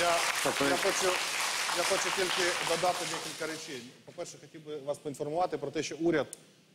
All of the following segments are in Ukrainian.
Я, Так, я, хочу, я хочу тільки додати декілька речей. По-перше, хотів би вас поінформувати про те, що уряд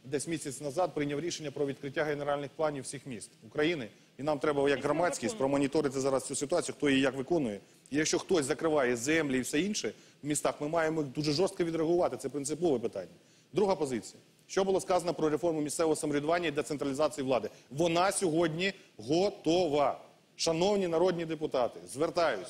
десь місяць назад прийняв рішення про відкриття генеральних планів всіх міст України. І нам треба, як громадськість, промоніторити зараз цю ситуацію, хто її як виконує. І якщо хтось закриває землі і все інше в містах, ми маємо дуже жорстко відреагувати. Це принципове питання. Друга позиція. Що було сказано про реформу місцевого самоврядування і децентралізації влади? Вона сьогодні готова. Шановні народні депутати, звертаюсь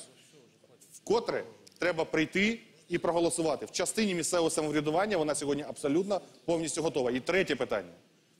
вкотре треба прийти і проголосувати. В частині місцевого самоврядування вона сьогодні абсолютно повністю готова. І третє питання.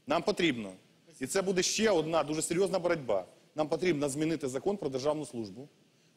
Нам потрібно, і це буде ще одна дуже серйозна боротьба. Нам потрібно змінити закон про державну службу,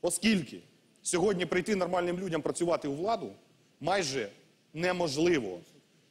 оскільки сьогодні прийти нормальним людям працювати у владу майже неможливо.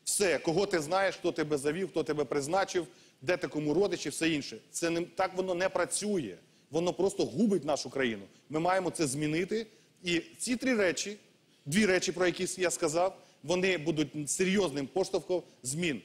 Все, кого ти знаєш, хто тебе завів, хто тебе призначив, де ти кому родич і все інше. Це не так воно не працює. Воно просто губить нашу країну. Ми маємо це змінити. І ці три речі, дві речі, про які я сказав, вони будуть серйозним поштовхом змін.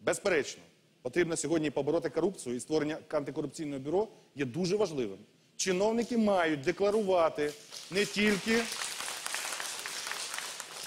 Безперечно, потрібно сьогодні побороти корупцію і створення антикорупційного бюро є дуже важливим. Чиновники мають декларувати не тільки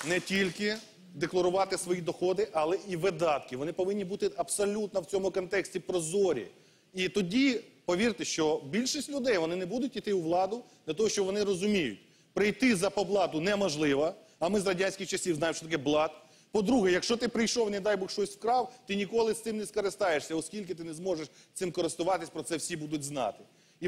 не тільки декларувати свої доходи, але і видатки. Вони повинні бути абсолютно в цьому контексті прозорі. І тоді, повірте, що більшість людей вони не будуть йти у владу для того, що вони розуміють, прийти за побладу неможливо, а ми з радянських часів знаємо, що таке блат. По-друге, якщо ти прийшов, не дай Бог щось вкрав, ти ніколи з цим не скористаєшся, оскільки ти не зможеш цим користуватись, про це всі будуть знати. І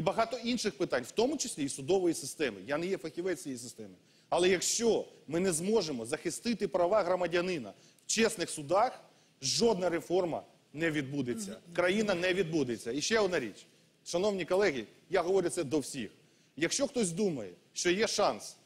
багато інших питань, в тому числі і судової системи. Я не є фахівець цієї системи. Але якщо ми не зможемо захистити права громадянина в чесних судах, жодна реформа не відбудеться. Країна не відбудеться. І ще одна річ. Шановні колеги, я говорю це до всіх. Якщо хтось думає, що є шанс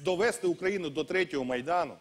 довести Україну до третього майдану,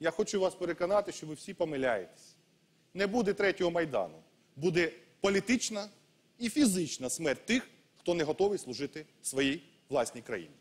я хочу вас переконати, що ви всі помиляєтесь. Не буде третього майдану. Буде політична і фізична смерть тих, хто не готовий служити своїй власній країні.